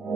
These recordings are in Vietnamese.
Hôm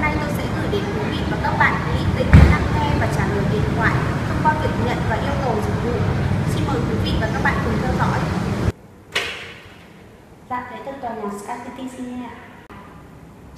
nay tôi sẽ gửi đến quý vị và các bạn clip về kỹ năng nghe và trả lời điện thoại thông qua việc nhận và yêu cầu dịch vụ. Xin mời quý vị và các bạn cùng theo dõi. Dạ, thế tân tòa nhà Sky City xin nghe ạ.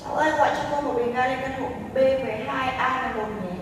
Cháu ơi gọi cho cô một bình ga lên căn hộ B12A1 nhé.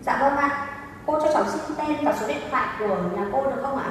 Dạ vâng ạ. Cô cho cháu xin tên và số điện thoại của nhà cô được không ạ?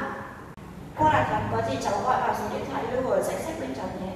Cô là Thắm, có gì cháu gọi vào số điện thoại lưu ở danh sách bên cháu nhé.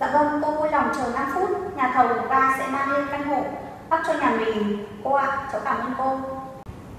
Dạ vâng, cô vui lòng chờ 5 phút, nhà thầu ga sẽ mang lên căn hộ bắt cho nhà mình. Cô ạ, cháu cảm ơn cô.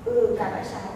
Ừ, cảm ơn cháu.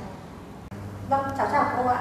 Vâng, cháu chào cô ạ.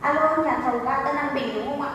Alo, nhà thầu ga Tân An Bình đúng không ạ?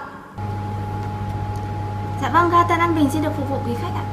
Dạ vâng, ga Tân An Bình xin được phục vụ quý khách ạ.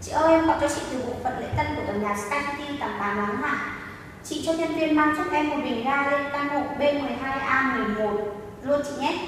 Chị ơi, em gọi cho chị từ bộ phận lễ tân của tòa nhà Sky City 88 Láng Hạ. Chị cho nhân viên mang giúp em một bình ga lên căn hộ B12A11 luôn chị nhé.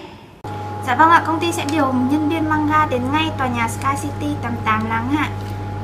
Dạ vâng ạ, công ty sẽ điều nhân viên mang ga đến ngay tòa nhà Sky City 88 Láng Hạ,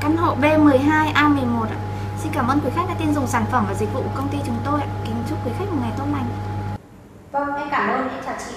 căn hộ B12A11 ạ. Xin cảm ơn quý khách đã tin dùng sản phẩm và dịch vụ của công ty chúng tôi ạ. Kính chúc quý khách một ngày tốt lành. Vâng, em cảm ơn, em chào chị.